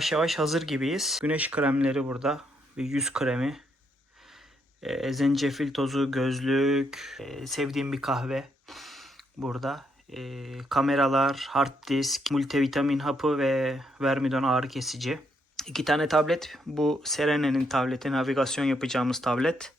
yavaş yavaş hazır gibiyiz. Güneş kremleri burada. Bir yüz kremi. E, zencefil tozu, gözlük, e, sevdiğim bir kahve burada. E, kameralar, hard disk, multivitamin hapı ve vermidon ağrı kesici. İki tane tablet. Bu Serene'nin tableti, navigasyon yapacağımız tablet.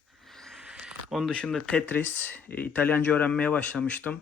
Onun dışında Tetris. E, İtalyanca öğrenmeye başlamıştım.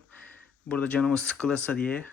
Burada canımız sıkılırsa diye.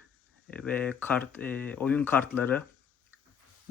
E, ve kart, e, oyun kartları.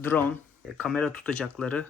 Drone. e, kamera tutacakları.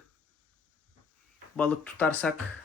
Balık tutarsak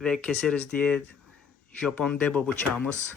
ve keseriz diye Japon Debo bıçağımız.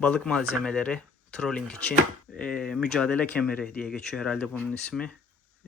Balık malzemeleri. Trolling için. E, mücadele kemeri diye geçiyor herhalde bunun ismi.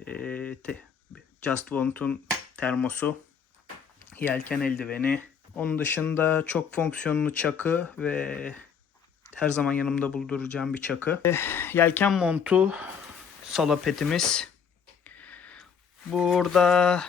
E, te- Just Want'un termosu. Yelken eldiveni. Onun dışında çok fonksiyonlu çakı ve her zaman yanımda bulduracağım bir çakı. Eh, Yelken montu salapetimiz. Burada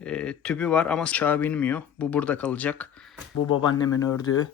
e, tübü var ama çağa binmiyor. Bu burada kalacak. Bu babaannemin ördüğü.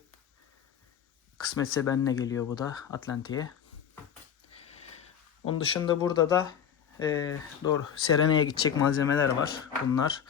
Kısmetse benle geliyor bu da Atlantik'e. Onun dışında burada da e, doğru Serene'ye gidecek malzemeler var. Bunlar.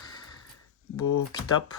Bu kitap.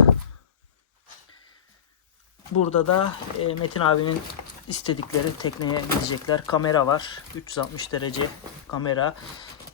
Burada da e, Metin abinin istedikleri tekneye gidecekler. Kamera var. 360 derece kamera.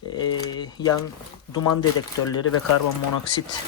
E, yan duman dedektörleri ve karbon monoksit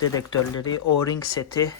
dedektörleri. O-ring seti.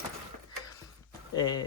E,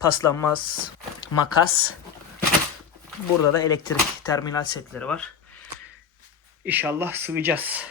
paslanmaz makas. Burada da elektrik terminal setleri var. İnşallah sığacağız.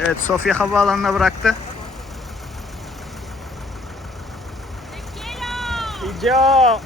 Evet Sofya havaalanına bıraktı. Ciao.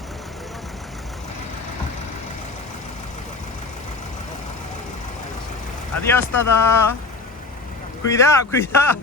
Adiós todo. Cuidado, cuidado.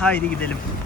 Haydi gidelim.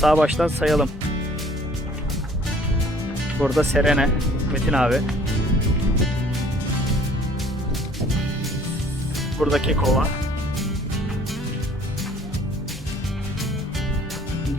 Sağ baştan sayalım. Burada Serene, Metin abi. Buradaki kova.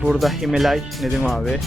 Burada Himalay Nedim abi.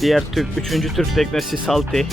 Diğer Türk, üçüncü Türk teknesi Salti.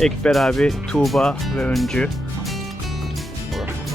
Ekber abi, Tuğba ve Öncü.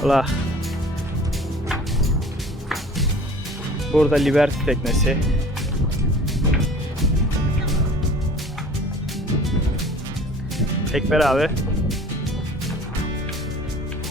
Ola. Burada Liberty teknesi. Ekber abi.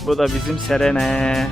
Bu da bizim Serene.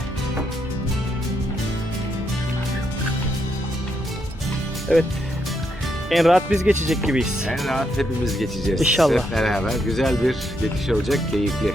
Evet. En rahat biz geçecek gibiyiz. En rahat hepimiz geçeceğiz. İnşallah. Hep beraber güzel bir geçiş olacak, keyifli.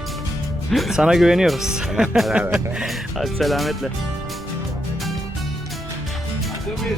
Sana güveniyoruz. Hep beraber.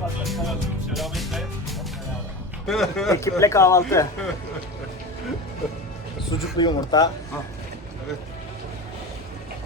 Hadi selametle. Ekiple kahvaltı. Sucuklu yumurta.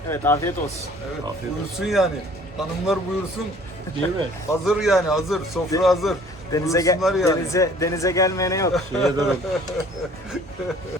Evet afiyet olsun. Evet, buyursun yani. Hanımlar buyursun. Değil mi? hazır yani hazır. Sofra hazır. Denize, gel- Buyursunlar yani. denize, denize gelmeyene yok.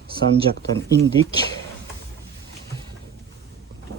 Sancaktan indik.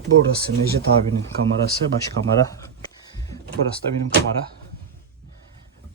Burası Necdet abinin kamerası, baş kamera. Burası da benim kamera.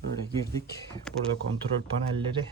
Böyle girdik. Burada kontrol panelleri.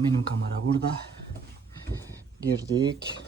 Benim kamera burada. Girdik.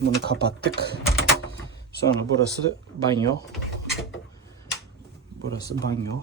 Bunu kapattık. Sonra burası banyo. Burası banyo.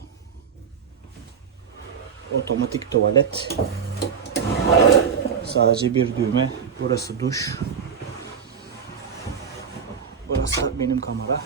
Otomatik tuvalet. Sadece bir düğme. Burası duş. Burası benim kamera.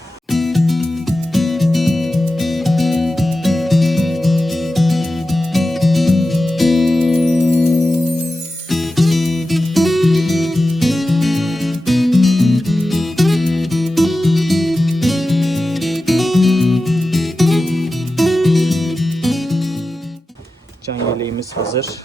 Hazır.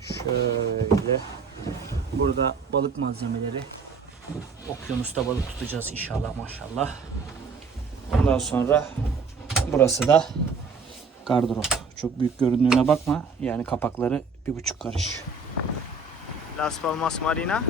Şöyle. Burada balık malzemeleri. Okyanusta balık tutacağız inşallah maşallah. Ondan sonra burası da gardırop. Çok büyük göründüğüne bakma. Yani kapakları bir buçuk karış. Las Palmas Marina.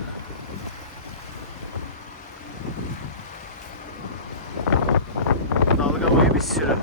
Dalga boyu bir sürü.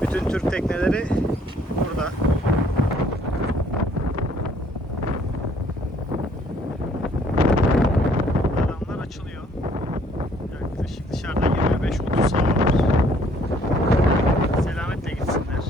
Bütün Türk tekneleri burada. Adamlar açılıyor. Yaklaşık dışarıda 25-30 hava var. Selametle gitsinler.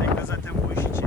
Tekne zaten bu iş için.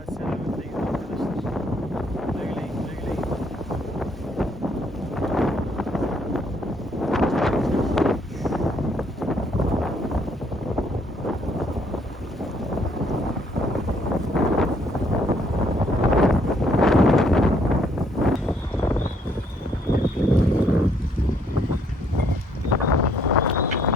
Hadi selametle gidin arkadaşlar. Güle güle gidin, güle güle gidin.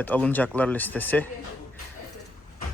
Evet alınacaklar listesi.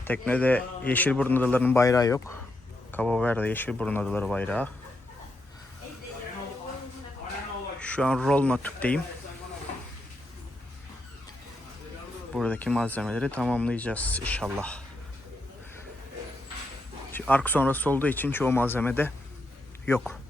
Teknede Yeşilburun Adaları'nın bayrağı yok. Cabo Verde Yeşilburun Adaları bayrağı. Şu an Rolna tüpteyim. Buradaki malzemeleri tamamlayacağız inşallah. Ark sonrası olduğu için çoğu malzemede yok.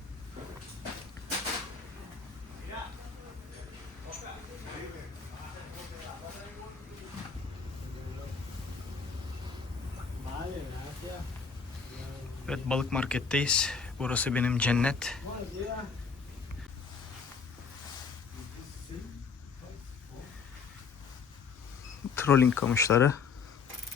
Evet marketteyiz. Burası benim cennet. Trolling kamışları.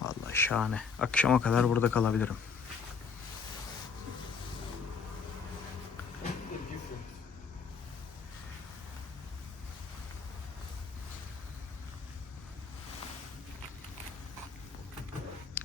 Vallahi şahane. Akşama kadar burada kalabilirim.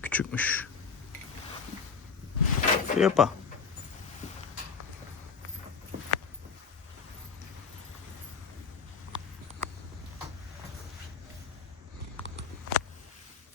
Küçükmüş. Yapa.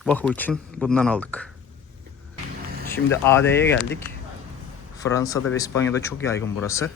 Bahu için bundan aldık. Şimdi AD'ye geldik. Fransa'da ve İspanya'da çok yaygın burası.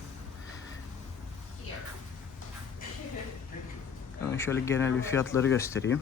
Hemen şöyle genel bir fiyatları göstereyim.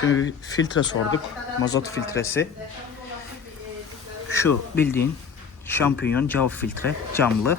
Şimdi bir filtre sorduk. Mazot filtresi. Şu bildiğin şampiyon cav filtre camlı.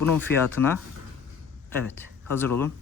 Bunun fiyatına evet hazır olun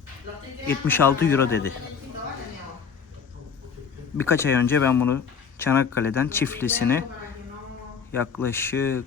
76 euro dedi. Birkaç ay önce ben bunu Çanakkale'den çiftlisini yaklaşık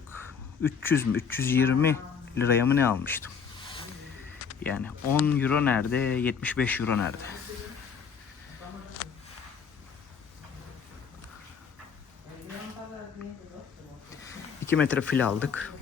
300 mü 320 liraya mı ne almıştım. Yani 10 euro nerede 75 euro nerede. İki metre fil aldık.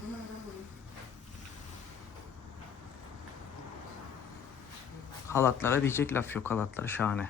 Halatlara diyecek laf yok. Halatlar şahane.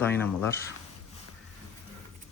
Dynamolar.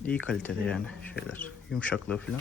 İyi kalitede yani şeyler. Yumuşaklığı falan.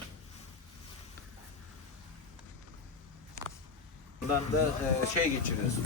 Bundan da e, şey geçiriyorsun.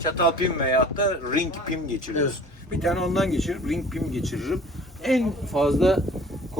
Çatal pim veyahut da ring pim geçiriyorsun. Bir tane ondan geçir, ring pim geçiririm. En fazla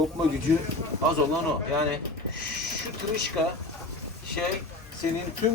kopma gücü az olan o. Yani şu tırışka şey senin tüm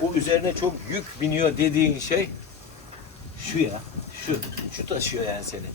o üzerine çok yük biniyor dediğin şey şu ya. Şu. Şu taşıyor yani seni.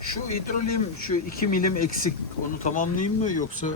Şu hidrolim şu 2 milim eksik. Onu tamamlayayım mı yoksa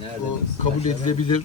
Nerede? o mesela? kabul edilebilir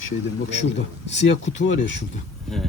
şeydir. Bak şurada. Siyah kutu var ya şurada. He.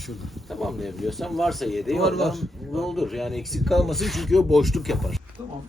Şurada. Tamamlayabiliyorsan varsa yedeği Var, var. doldur. Yani eksik kalmasın çünkü o boşluk yapar. Tamam.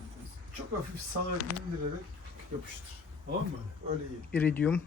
Çok hafif sağa indirerek yapıştır. Tamam mı? Öyle iyi. Iridium.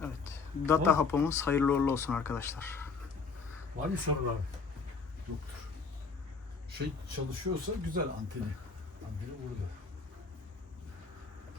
Evet. Data hapımız hayırlı uğurlu olsun arkadaşlar. Var mı sorular? Yoktur. Şey çalışıyorsa güzel anteni. Biri burada.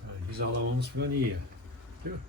Yani hizalamamız falan iyi ya. Değil mi?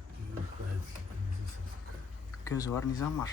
Evet. elinize sağlık. Göz var, nizam var.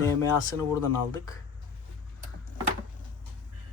NMA'sını buradan aldık.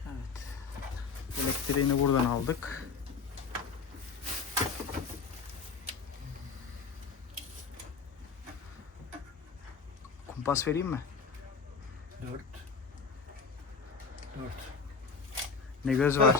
Evet. Elektriğini buradan aldık. Kumpas vereyim mi? Dört. Dört. Ne göz var?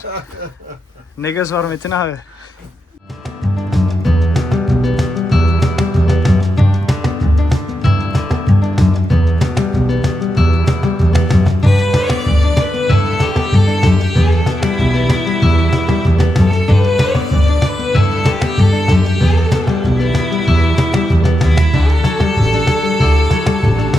ne göz var Metin abi?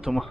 Batımı.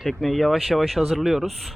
Tekneyi yavaş yavaş hazırlıyoruz.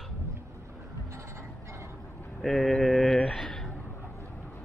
Ee,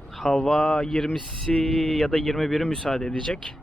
hava 20'si ya da 21'i müsaade edecek.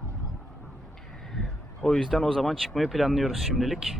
O yüzden o zaman çıkmayı planlıyoruz şimdilik.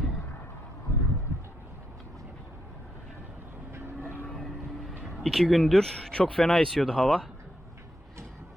İki gündür çok fena esiyordu hava.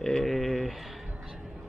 Ee,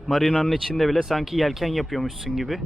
Marinanın içinde bile sanki yelken yapıyormuşsun gibi.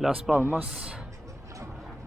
Las Palmas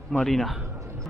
Marina.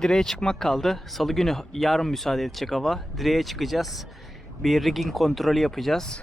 Direğe çıkmak kaldı. Salı günü yarın müsaade edecek hava. Direğe çıkacağız. Bir rigging kontrolü yapacağız.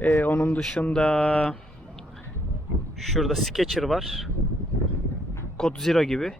Ee, onun dışında şurada Sketcher var. Code Zero gibi.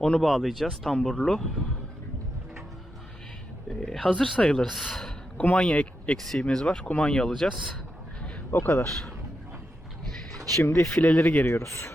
Onu bağlayacağız tamburlu. Ee, hazır sayılırız. Kumanya ek- eksiğimiz var. Kumanya alacağız. O kadar. Şimdi fileleri geriyoruz.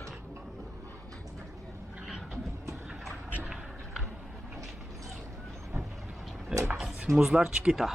Evet, muzlar çikita.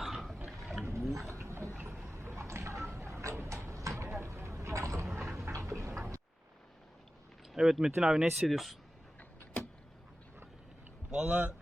Evet Metin abi ne hissediyorsun? Valla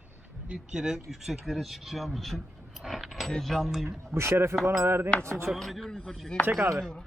ilk kere yükseklere çıkacağım için heyecanlıyım. Bu şerefi bana verdiğin için çok Size Çek abi. güveniyorum.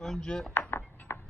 Önce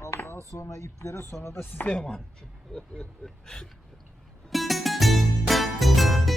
Allah'a sonra iplere sonra da size emanet.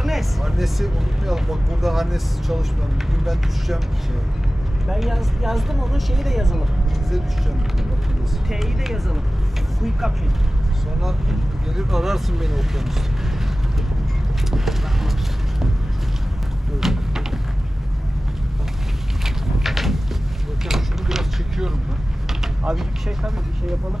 Abi bir şey tabii bir şey yapalım.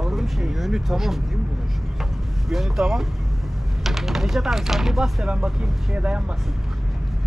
Alalım şeyi. Yönü tamam değil mi bunun şimdi? Yönü tamam. Necat abi sen bir bas da ben bakayım şeye dayanmasın.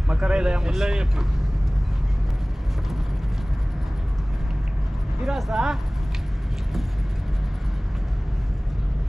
Makaraya dayanmasın. Eller yapıyor. Biraz daha.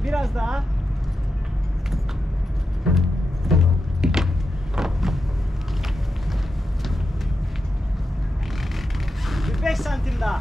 Biraz daha. Bir 5 santim daha.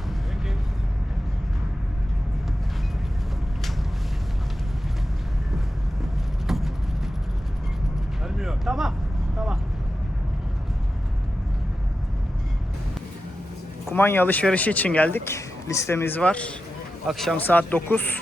Vermiyor. Tamam. Tamam. Kumanya alışverişi için geldik. Listemiz var. Akşam saat 9.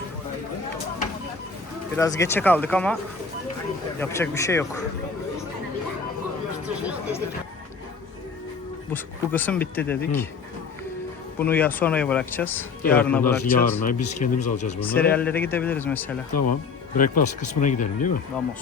Biraz geçe kaldık ama yapacak bir şey yok. Bu, bu kısım bitti dedik. Bunu ya sonraya bırakacağız. Yarına bundan bırakacağız. Yarına biz kendimiz alacağız bunları. Seriallere gidebiliriz mesela. Tamam. Breakfast kısmına gidelim değil mi? Vamos.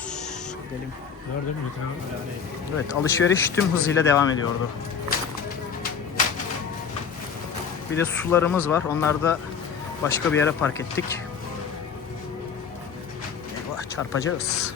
Gidelim. Nerede abi? Evet alışveriş tüm hızıyla devam ediyordu. Bir de sularımız var. Onları da başka bir yere park ettik. Eyvah çarpacağız.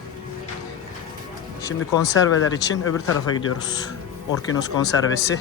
Şimdi konserveler için öbür tarafa gidiyoruz. Orkinos konservesi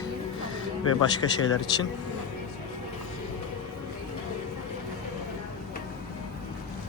ve başka şeyler için.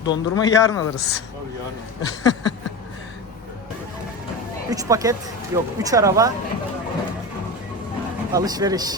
Dondurma yarın alırız. 3 paket yok 3 araba alışveriş.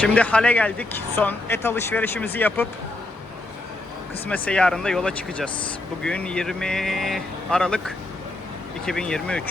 Şimdi hale geldik. Son et alışverişimizi yapıp kısmetse yarın da yola çıkacağız. Bugün 20 Aralık 2023.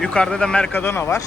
Yukarıda da Mercadona var.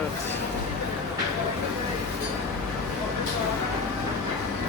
Evet.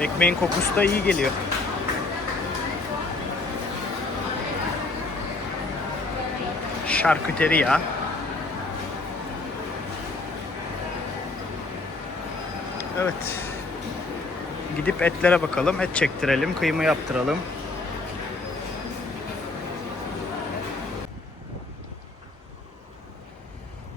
Ekmeğin kokusu da iyi geliyor. Şarküteri ya. Evet. Gidip etlere bakalım. Et çektirelim. Kıyma yaptıralım.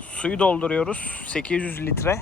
Suyu dolduruyoruz. 800 litre.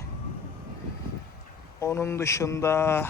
Onun dışında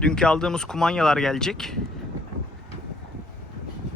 dünkü aldığımız kumanyalar gelecek.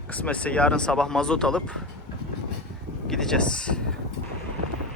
Kısmetse yarın sabah mazot alıp gideceğiz.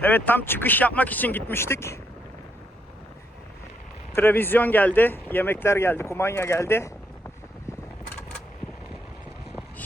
Evet tam çıkış yapmak için gitmiştik. Previzyon geldi, yemekler geldi, kumanya geldi.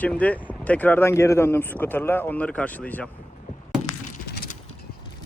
Şimdi tekrardan geri döndüm scooterla. Onları karşılayacağım.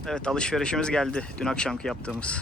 Evet alışverişimiz geldi. Dün akşamki yaptığımız.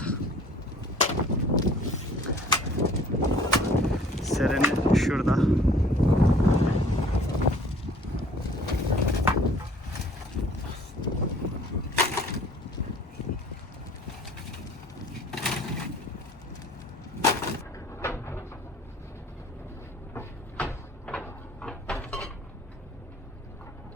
Sereni şurada.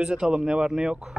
Göz atalım ne var ne yok.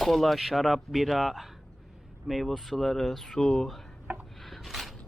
Kola, şarap, bira, meyve suları, su.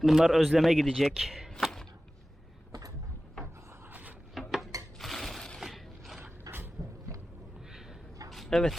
Bunlar özleme gidecek. Evet.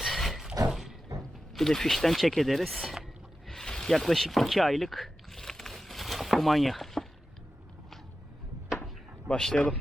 Bir de fişten çek ederiz. Yaklaşık 2 aylık kumanya. Başlayalım.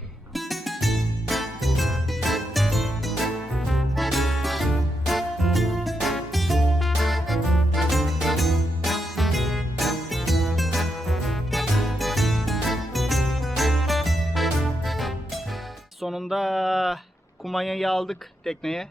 Sonunda kumanyayı aldık tekneye.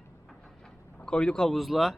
Koyduk havuzluğa.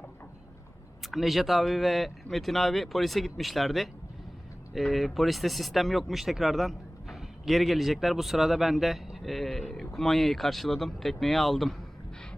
Necdet abi ve Metin abi polise gitmişlerdi. Ee, poliste sistem yokmuş tekrardan geri gelecekler. Bu sırada ben de e, kumanyayı karşıladım. Tekneye aldım.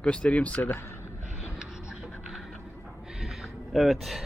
Göstereyim size de. Evet.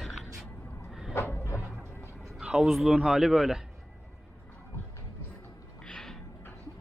Havuzluğun hali böyle.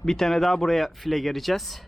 Bir tane daha buraya file gereceğiz.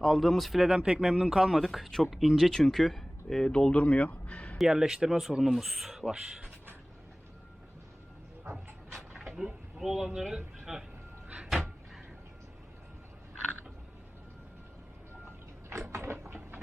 Aldığımız fileden pek memnun kalmadık. Çok ince çünkü e, doldurmuyor. Yerleştirme sorunumuz var. Bu, olanları heh,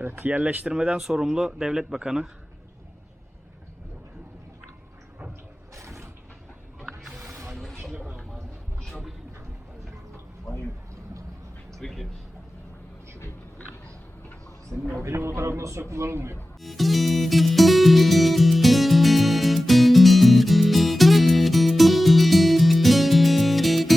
Evet, yerleştirmeden sorumlu devlet bakanı. peki. Senin benim o taraf nasıl kullanılmıyor?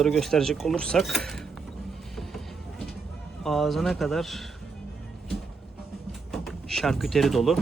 Dolapları gösterecek olursak ağzına kadar şarküteri dolu.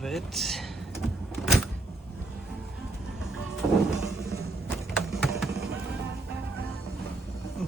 Evet.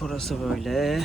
Burası böyle.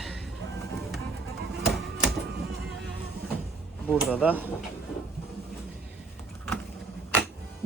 Burada da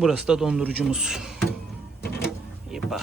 Burası da dondurucumuz. Yepa.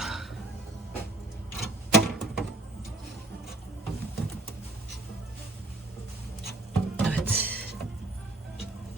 Evet.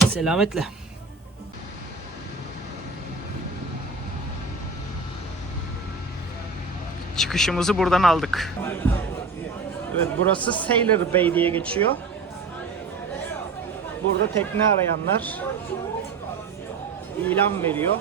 Selametle. Çıkışımızı buradan aldık. Evet burası Sailor Bay diye geçiyor. Burada tekne arayanlar ilan veriyor.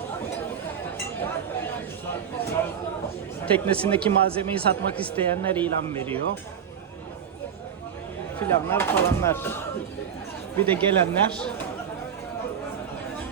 Teknesindeki malzemeyi satmak isteyenler ilan veriyor. Filanlar falanlar. Bir de gelenler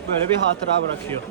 böyle bir hatıra bırakıyor.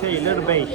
Sailor Bay.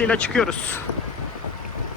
Hayırlısıyla çıkıyoruz.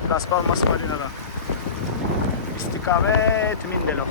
Las Palmas Marina'dan. İstikamet Mindelo.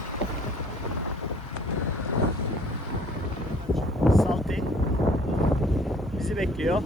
Salti bizi bekliyor.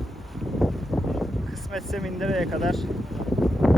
Kısmetse Mindero'ya kadar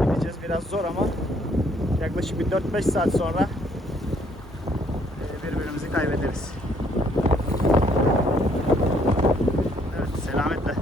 gideceğiz. Biraz zor ama yaklaşık bir 4-5 saat sonra e, birbirimizi kaybederiz. Evet selametle.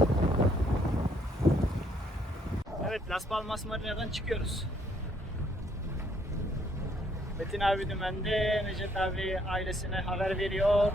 Evet Palmas Marina'dan çıkıyoruz. Metin abi dümende, Necdet abi ailesine haber veriyor.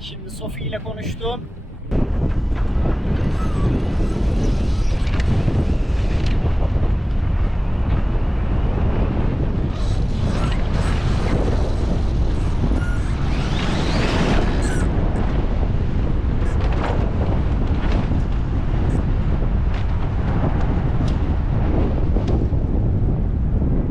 Şimdi Sofi ile konuştum.